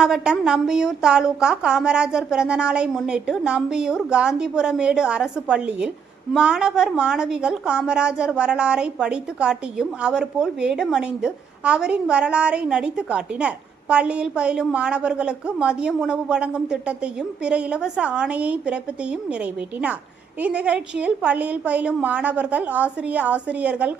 மாவட்டம் நம்பியூர் தாலுகா காமராஜர் பிறந்தநாளை முன்னிட்டு நம்பியூர் காந்திபுரமேடு அரசு பள்ளியில் மாணவர் மாணவிகள் காமராஜர் வரலாறை படித்து காட்டியும் அவர் போல் வேடமணிந்து அவரின் வரலாறை நடித்து காட்டினர். பள்ளியில் பயிலும் மாணவர்களுக்கு மதியம் உணவு வழங்கும் திட்டத்தையும் பிற இலவச ஆணையை பிறப்பித்தையும் நிறைவேற்றினார். இந்நிகழ்ச்சியில் பள்ளியில் பயிலும் மாணவர்கள் ஆசிரிய ஆசிரியர்கள்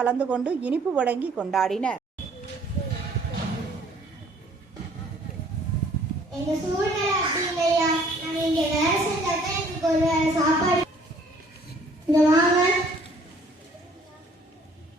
கலந்து கொண்டு இனிப்பு வழங்கி கொண்டாடினர். எங்க சூழ்நிலை அப்படிங்கய்யா. நாங்க இங்க வேலை செஞ்சா தான் எங்களுக்கு ஒரு வேளை சாப்பாடு. இங்க வாங்க.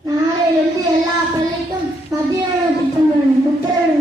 நாளையிலிருந்து எல்லா பள்ளிக்கும் மத்திய உணவு திட்டம் வேணும் உத்தரவு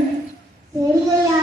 சரிங்கய்யா.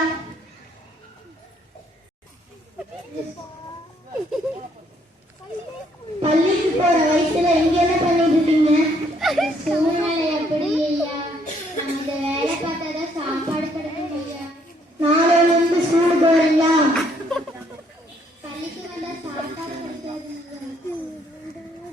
பள்ளிக்கு போற வயசுல இங்க என்ன பண்ணிட்டு இருக்கீங்க?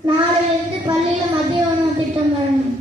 நாளையில இருந்து பள்ளியில மதிய உணவு திட்டம் வரணும்.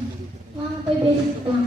வாங்க போய் பேசிக்கலாம்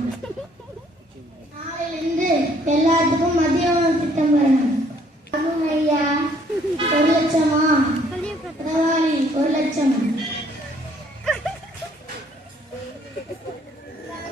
நாளையிலிருந்து எல்லாத்துக்கும் மதிய உணவு திட்டம் வரணும். ஆமாம் ஐயா. ஒரு லட்சமா? பரவாயில்லை ஒரு லட்சம்?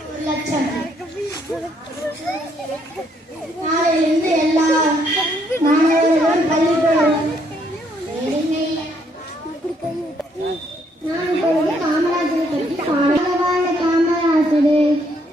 ஒரு லட்சம்.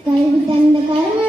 帰りたいんだ帰る